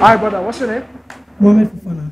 Hi, brother. What's your name? Mohamed Fofana.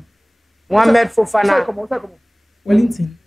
Mohamed Sọ Fofana. comment, sọ comment. Wellington.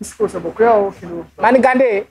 Isko sọ bọ̀ kúrẹ́ o kìlọ̀. Manigande.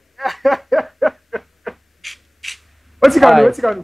Wetin you can do? Hi. Wetin you can do?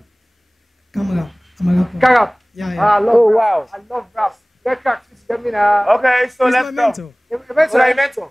Camera. Camera. Carap. Yeah, yeah. Ah, I love Oh, rap. wow. I love rap. Get crack. Get me now. Okay, so He's let's my go. mentor. Event What are you mentor?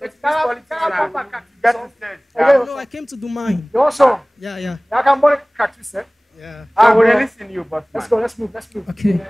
It's it's. Get stage. No, I came to do mine. You want song? Yeah, yeah, I can borrow crack twist, yeah. Ah, So we're you, but. Let's go. Let's move. Let's move. Okay.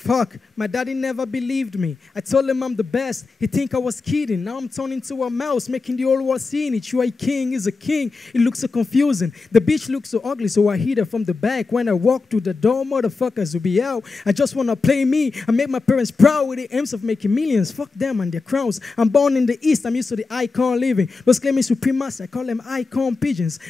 Fuck, my daddy never believed me. I told him I'm the best. He think I was kidding. Now I'm turning to a mouse, making the old world seeing it. You are a king, is a king. It looks so confusing. The bitch looks so ugly, so I hit her from the back. When I walk through the door, motherfuckers will be out. I just wanna play me. I make my parents proud with the aims of making millions. Fuck them and their crowns. I'm born in the east. I'm used to the icon living. Those claiming supremacy, I call them icon pigeons.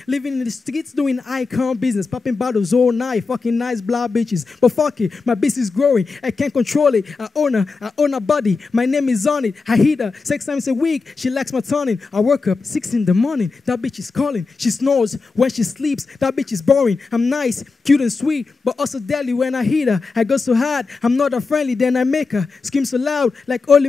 Living in the streets doing icon business, popping bottles all night, fucking nice blah bitches. But fuck it, my business is growing. I can't control it. I own her. I own her body. My name is on it. I hit her six times a week. She likes my turning. I wake up six in the morning. That bitch is calling. She snores when she sleeps. That bitch is boring. I'm nice, cute and sweet, but also deadly when I hit her. I go so hard. I'm not a friendly. Then I make her scream so loud like Holy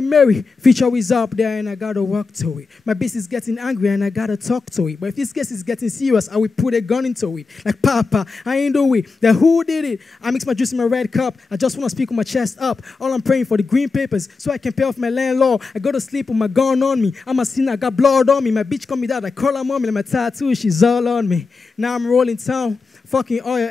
Mary. Feature is up there and I gotta walk to it. My bitch is getting angry and I gotta talk to it. But if this case is getting serious, I will put a gun into it. Like Papa, I ain't do it. Then who did it? I mix my juice in my red cup. I just wanna speak with my chest up. All I'm praying for the green papers so I can pay off my landlord. I go to sleep with my gun on me. I'm a sinner, I got blood on me. My bitch call me dad. I call her mommy. And my tattoo, she's all on me. Now I'm rolling town, fucking all your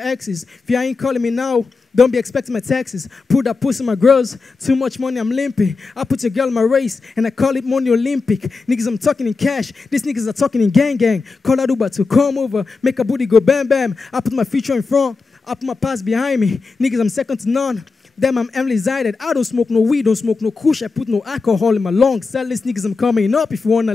exes. If you ain't calling me now, don't be expecting my taxes. Put that pussy in my girls. Too much money, I'm limping. I put your girl in my race, and I call it money Olympic. Niggas, I'm talking in cash. These niggas are talking in gang gang. Call that Uber to come over, make a booty go bam bam. I put my future in front, I put my past behind me. Niggas, I'm second to none. Them, I'm Emily Zided. I don't smoke no weed, don't smoke no kush. I put no alcohol in my lungs. Tell these niggas I'm coming up. If you wanna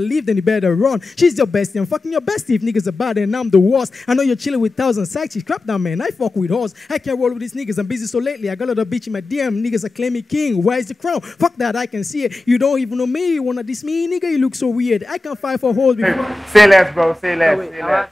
leave, then you better run. She's your bestie. I'm fucking your bestie. If niggas are bad, then I'm the worst. I know you're chilling with thousand side chicks. Crap that man. I fuck with horse. I can't roll with these niggas. I'm busy so lately. I got a lot of bitch in my DM. Niggas are claiming king. Where's the crown? Fuck that. I can see it. You don't even know me. You wanna diss me, nigga? You look so weird. I can fight for hoes before. Say less, bro. Say less. wait, say less.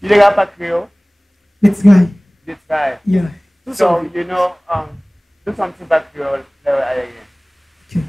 You don't have a Creole? This guy. This guy. Yeah. So, you know, um, do something back. Level I again.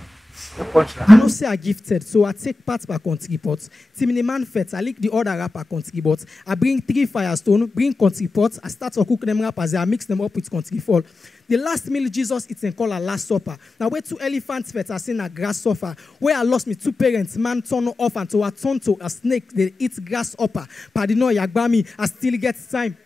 Okay. I know say I gifted, so I take part by country pot. Timini man fet, I lick the other rapper country pot. I bring three firestone, bring country pot. I start to cook them rappers, I mix them up with country fall. The last meal Jesus eats and call a last supper. Now where two elephants fet, I seen a grass suffer. Where I lost me two parents, man turn off and to I turn to a snake, they eat grass upper. Padino yagbami, I still get time.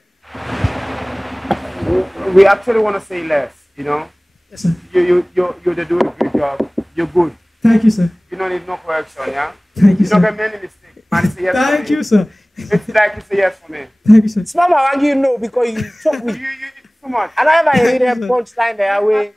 We actually want to say less, you know? Yes, sir. You, you, you, you they do a good job. You're good. Thank you, sir. You don't need no correction, yeah? Thank you, You don't sir. get many mistakes. Man, it's a yes Thank for me. you, sir. It's like it's a yes for me. Thank you, sir. Small man, I give you no because you talk You, with you, it's too much. And I ever hear Thank the you, punchline there way. You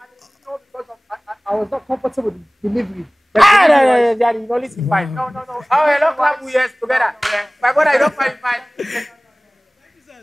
know, because of, I, I, I was not comfortable with delivery. Ah, no, delivery no, was- no, daddy, you don't listen fine. no, no, no. Oh, hello, clap we yes together. Yeah. My brother, you don't qualify.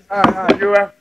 Ah, ah. You were. My own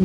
I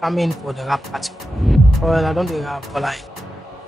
come in for the rap party. Well, I don't do rap for like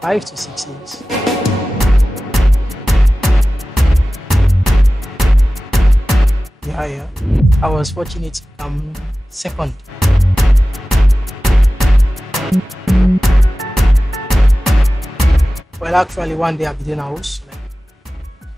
five to six years. Yeah, yeah. I was fortunate to come second. Well, actually, one day I be in a house.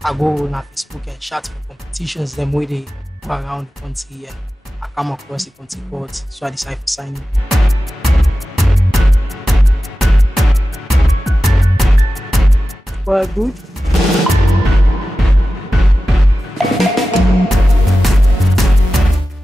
I go on Facebook and chat for competitions, them way they go around the country and I come across the country court, so I decide to sign in. Well, good.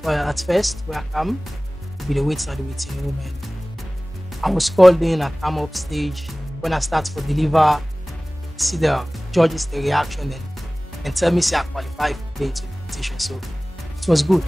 Well, at first, when I come, be the wait at the waiting room and I was called in, I come up stage. When I start for deliver, see the judges the reaction and, and tell me, say, I qualify for playing to the competition. So it was good.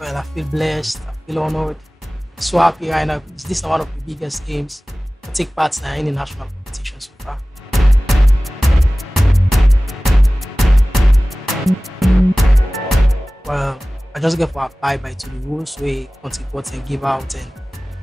Well, I feel blessed, I feel honored, so happy right now. This is one of the biggest games to take part in any national competition so far. Well, I just get for apply by to the rules we contribute and give out and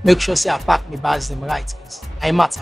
make sure say I pack my bags them right because I matter.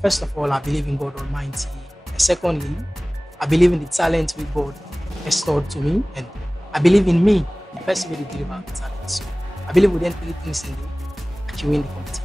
First of all, I believe in God Almighty. And secondly, I believe in the talent which God restored to me, and I believe in me, the person who deliver the talent. So I believe within three things in the I can win the competition.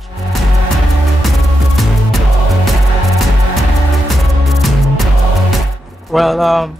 Well, um,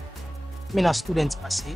I'm a student per se,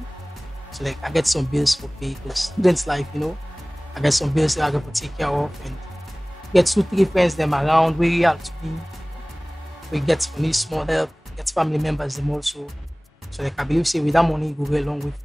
like I get some bills for pay. Because students life, you know, I get some bills that I got to take care of, and get two, three friends them around where you have to be. We get for me small help, get family members them also. So like I believe say with that money, go go along with.